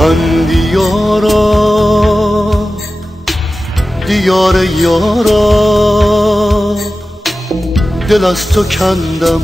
من دیارا دیار یارا. دل از تو کندم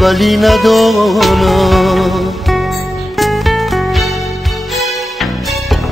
ولی ندانم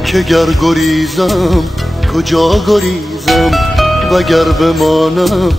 که گر گریزم کجا گریزم؟ وگر بمانم.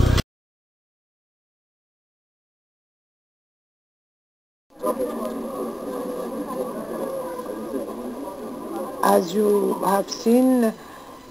as you have seen,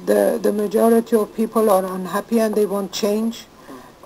the, the majority of people are unhappy and they want change.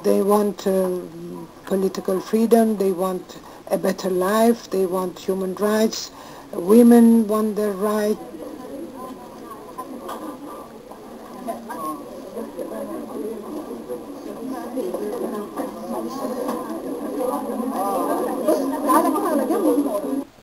They want uh, political freedom, they want a better life, they want human rights, women want their rights.